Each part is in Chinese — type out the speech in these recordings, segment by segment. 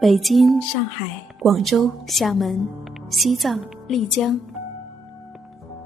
北京、上海、广州、厦门、西藏、丽江，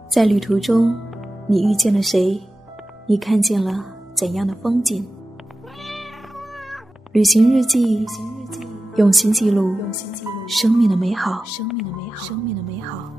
在旅途中，你遇见了谁？你看见了怎样的风景？旅行日记，用心记录生命的美好。生命的美好。生命的美好。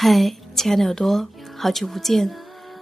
嗨，亲爱的耳朵，好久不见，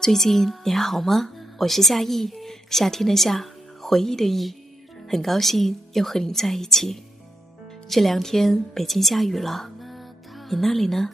最近你还好吗？我是夏意，夏天的夏，回忆的忆，很高兴又和你在一起。这两天北京下雨了，你那里呢？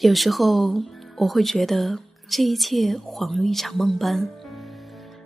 有时候我会觉得这一切恍如一场梦般。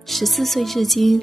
十四岁至今。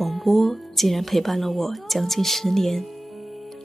广播竟然陪伴了我将近十年，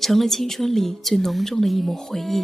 成了青春里最浓重的一抹回忆。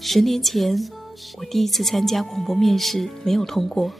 十年前，我第一次参加广播面试没有通过，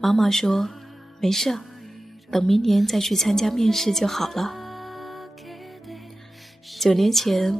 妈妈说：“没事，等明年再去参加面试就好了。”九年前，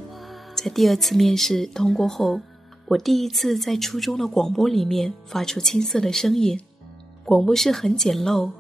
在第二次面试通过后，我第一次在初中的广播里面发出青涩的声音，广播室很简陋。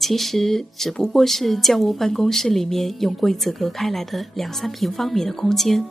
其实只不过是教务办公室里面用柜子隔开来的两三平方米的空间，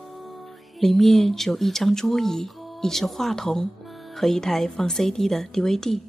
里面只有一张桌椅、一只话筒和一台放 CD 的 DVD。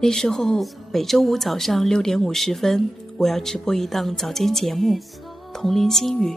那时候每周五早上六点五十分，我要直播一档早间节目《童年心语》。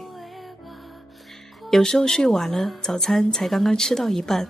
有时候睡晚了，早餐才刚刚吃到一半，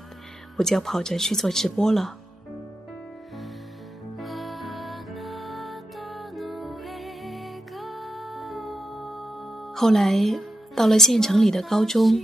我就要跑着去做直播了。后来到了县城里的高中，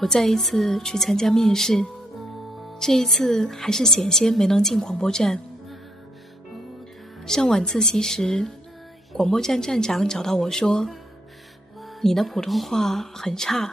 我再一次去参加面试，这一次还是险些没能进广播站。上晚自习时，广播站站长找到我说：“你的普通话很差，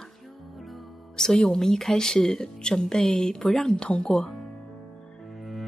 所以我们一开始准备不让你通过。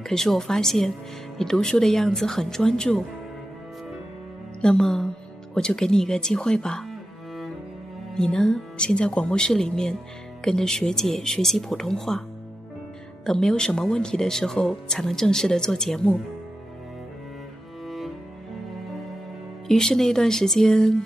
可是我发现你读书的样子很专注，那么。”我就给你一个机会吧。你呢，先在广播室里面跟着学姐学习普通话，等没有什么问题的时候，才能正式的做节目。于是那一段时间，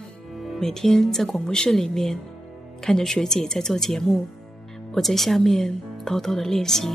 每天在广播室里面看着学姐在做节目，我在下面偷偷的练习。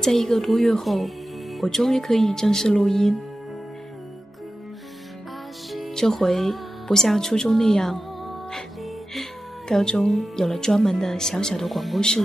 在一个多月后，我终于可以正式录音。这回不像初中那样，高中有了专门的小小的广播室。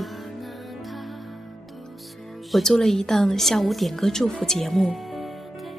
我做了一档下午点歌祝福节目，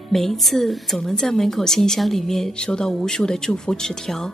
每一次总能在门口信箱里面收到无数的祝福纸条，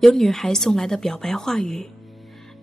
有女孩送来的表白话语，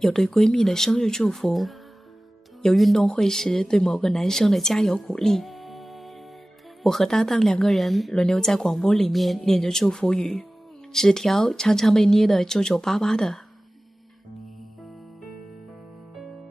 有对闺蜜的生日祝福，有运动会时对某个男生的加油鼓励。我和搭档两个人轮流在广播里面念着祝福语，纸条常常被捏得皱皱巴巴的。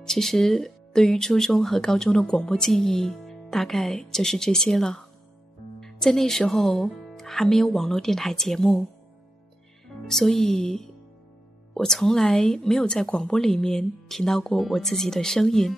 其实，对于初中和高中的广播记忆，大概就是这些了。在那时候还没有网络电台节目，所以我从来没有在广播里面听到过我自己的声音。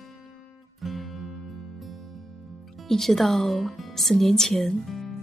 一直到四年前，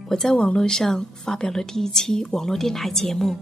我在网络上发表了第一期网络电台节目。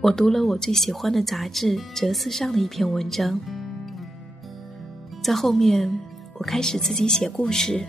我读了我最喜欢的杂志《哲思》上的一篇文章，在后面我开始自己写故事，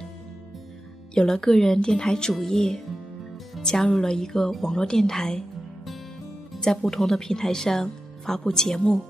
有了个人电台主页，加入了一个网络电台，在不同的平台上发布节目。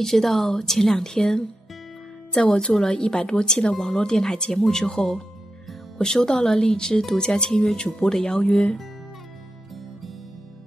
一直到前两天，在我做了一百多期的网络电台节目之后，我收到了荔枝独家签约主播的邀约。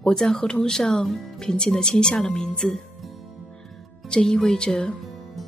我在合同上平静的签下了名字。这意味着，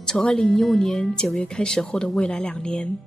从二零一五年九月开始后的未来两年，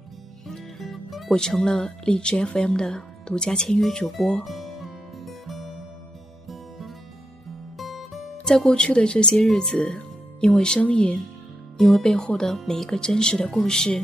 我成了荔枝 FM 的独家签约主播。在过去的这些日子，因为声音，因为背后的每一个真实的故事，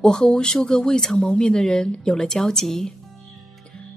我和无数个未曾谋面的人有了交集。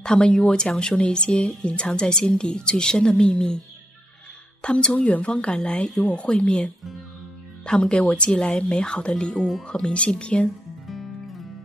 他们与我讲述那些隐藏在心底最深的秘密。他们从远方赶来与我会面，他们给我寄来美好的礼物和明信片。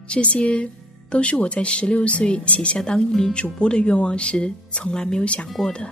这些都是我在十六岁写下当一名主播的愿望时从来没有想过的。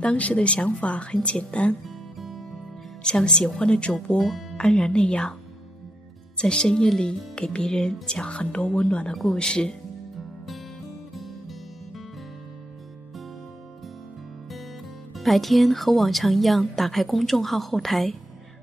当时的想法很简单，像喜欢的主播安然那样，在深夜里给别人讲很多温暖的故事。白天和往常一样，打开公众号后台，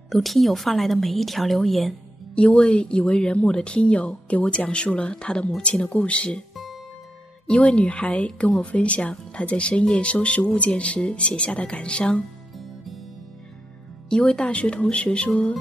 读听友发来的每一条留言。一位已为人母的听友给我讲述了他的母亲的故事；一位女孩跟我分享她在深夜收拾物件时写下的感伤；一位大学同学说，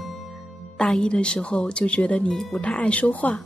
大一的时候就觉得你不太爱说话，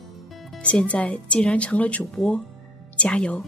现在竟然成了主播，加油！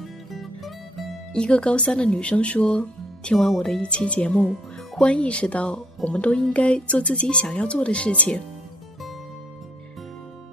一个高三的女生说。听完我的一期节目，忽然意识到，我们都应该做自己想要做的事情。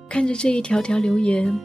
看着这一条条留言，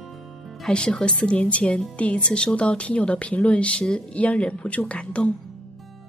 还是和四年前第一次收到听友的评论时一样，忍不住感动。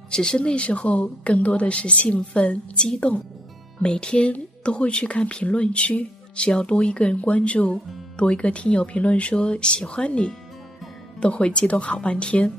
只是那时候更多的是兴奋、激动，每天都会去看评论区，只要多一个人关注，多一个听友评论说喜欢你，都会激动好半天。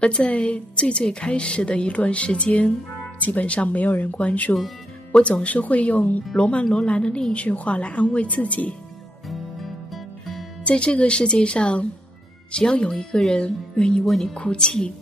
而在最最开始的一段时间，基本上没有人关注，我总是会用罗曼·罗兰的那一句话来安慰自己：在这个世界上，只要有一个人愿意为你哭泣，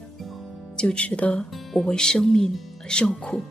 就值得我为生命而受苦。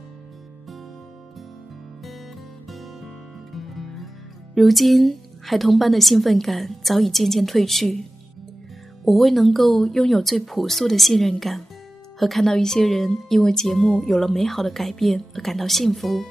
如今，孩童般的兴奋感早已渐渐褪去。我为能够拥有最朴素的信任感，和看到一些人因为节目有了美好的改变而感到幸福。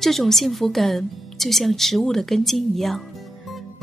这种幸福感就像植物的根茎一样，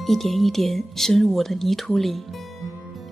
一点一点深入我的泥土里，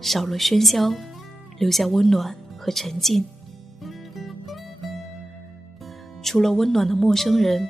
少了喧嚣，留下温暖和沉静。除了温暖的陌生人，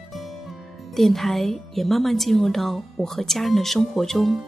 电台也慢慢进入到我和家人的生活中。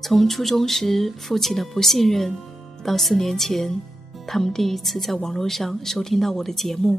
从初中时父亲的不信任，到四年前，他们第一次在网络上收听到我的节目，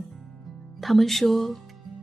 他们说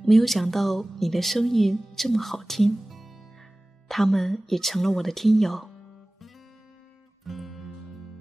没有想到你的声音这么好听，他们也成了我的听友。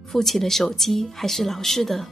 父亲的手机还是老式的，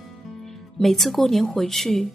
每次过年回去，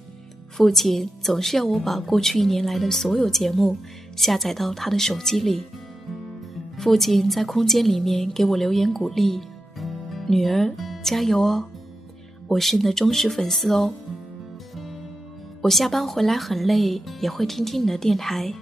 父亲总是要我把过去一年来的所有节目下载到他的手机里。父亲在空间里面给我留言鼓励：“女儿加油哦，我是你的忠实粉丝哦。我下班回来很累，也会听听你的电台，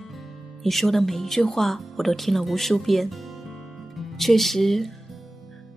你说的每一句话我都听了无数遍。确实，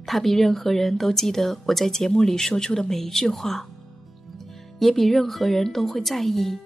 他比任何人都记得我在节目里说出的每一句话，也比任何人都会在意。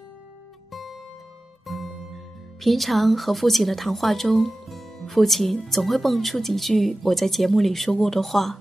平常和父亲的谈话中。”父亲总会蹦出几句我在节目里说过的话，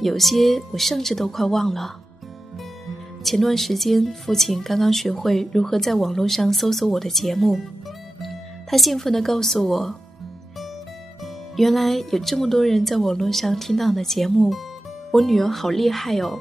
有些我甚至都快忘了。前段时间，父亲刚刚学会如何在网络上搜索我的节目，他兴奋地告诉我：“原来有这么多人在网络上听到你的节目，我女儿好厉害哦，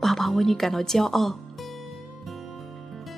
爸爸为你感到骄傲。”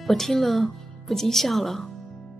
我听了不禁笑了，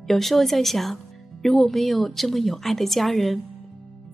有时候在想。如果没有这么有爱的家人，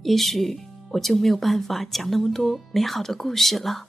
也许我就没有办法讲那么多美好的故事了。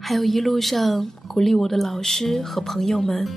还有一路上鼓励我的老师和朋友们，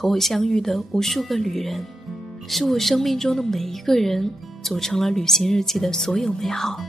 和我相遇的无数个旅人，是我生命中的每一个人组成了旅行日记的所有美好，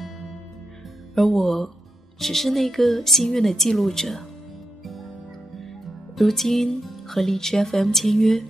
而我只是那个幸运的记录者。如今和荔枝 FM 签约，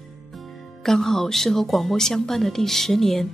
刚好是和广播相伴的第十年。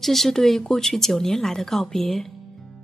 这是对过去九年来的告别，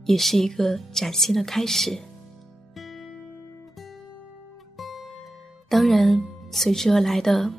也是一个崭新的开始。当然，随之而来的，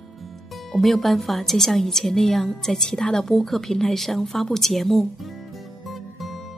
我没有办法再像以前那样在其他的播客平台上发布节目。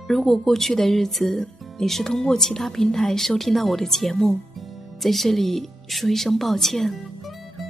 如果过去的日子你是通过其他平台收听到我的节目，在这里说一声抱歉。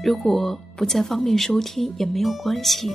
如果不再方便收听也没有关系，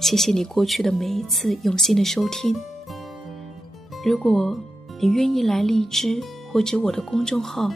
谢谢你过去的每一次用心的收听。如果你愿意来荔枝或者我的公众号。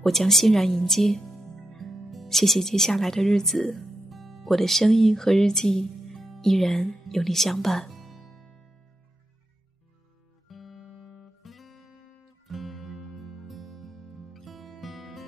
我将欣然迎接。谢谢接下来的日子，我的声音和日记依然有你相伴。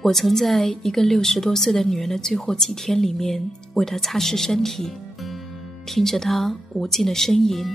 我曾在一个六十多岁的女人的最后几天里面，为她擦拭身体，听着她无尽的呻吟。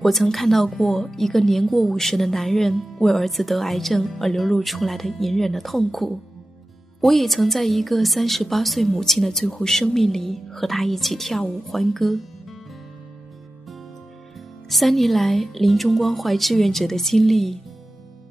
我曾看到过一个年过五十的男人为儿子得癌症而流露出来的隐忍的痛苦。我也曾在一个三十八岁母亲的最后生命里和她一起跳舞欢歌。三年来临终关怀志愿者的经历，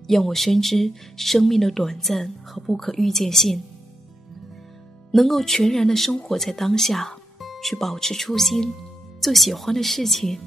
让我深知生命的短暂和不可预见性。能够全然的生活在当下，去保持初心，做喜欢的事情。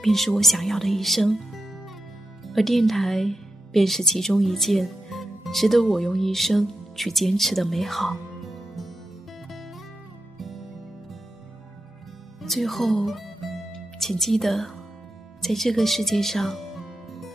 便是我想要的一生，而电台便是其中一件值得我用一生去坚持的美好。最后，请记得，在这个世界上，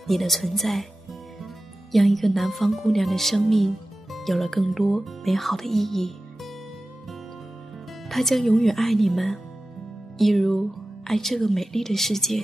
你的存在，让一个南方姑娘的生命有了更多美好的意义。她将永远爱你们，一如爱这个美丽的世界。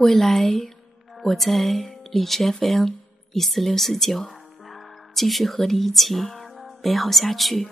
未来，我在荔枝 FM 一四六四九，继续和你一起美好下去。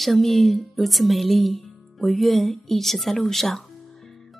生命如此美丽，我愿一直在路上。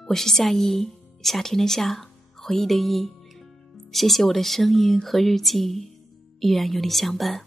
我是夏意，夏天的夏，回忆的忆。谢谢我的声音和日记，依然有你相伴。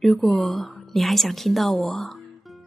如果你还想听到我，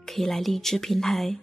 可以来荔枝平台，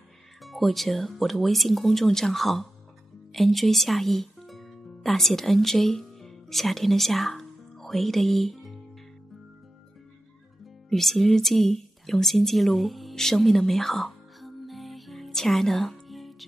或者我的微信公众账号 “nj 夏意”，大写的 “nj”，夏天的夏，回忆的忆。旅行日记，用心记录生命的美好。亲爱的，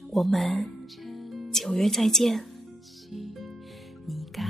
我们九月再见。你感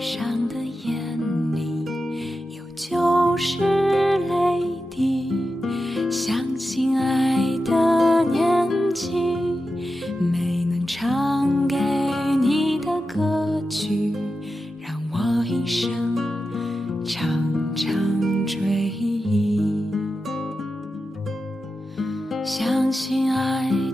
伤的眼里有旧时。泪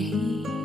day.